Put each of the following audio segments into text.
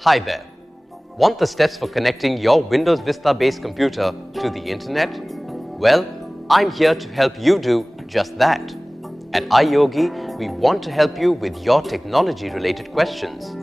Hi there. Want the steps for connecting your Windows Vista based computer to the internet? Well, I'm here to help you do just that. At iYogi, we want to help you with your technology related questions.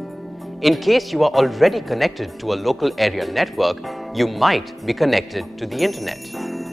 In case you are already connected to a local area network, you might be connected to the internet.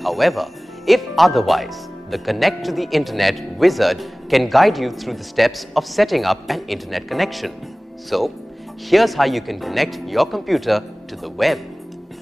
However, if otherwise, the Connect to the Internet wizard can guide you through the steps of setting up an internet connection. So, here's how you can connect your computer to the web.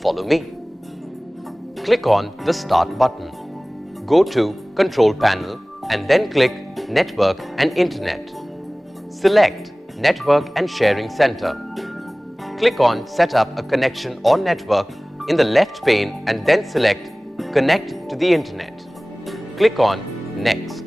Follow me. Click on the Start button. Go to Control Panel and then click Network and Internet. Select Network and Sharing Center. Click on Set up a connection or network in the left pane and then select Connect to the Internet. Click on Next.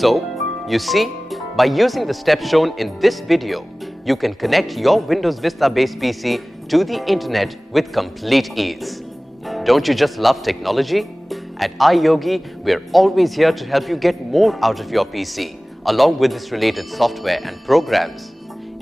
So, you see, by using the steps shown in this video, you can connect your Windows Vista based PC to the internet with complete ease. Don't you just love technology? At iYogi, we're always here to help you get more out of your PC, along with its related software and programs.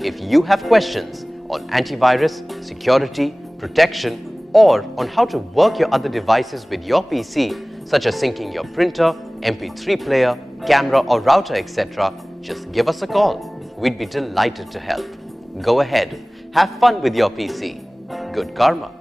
If you have questions on antivirus, security, protection, or on how to work your other devices with your PC, such as syncing your printer, MP3 player, camera or router, etc., just give us a call we'd be delighted to help. Go ahead, have fun with your PC. Good karma.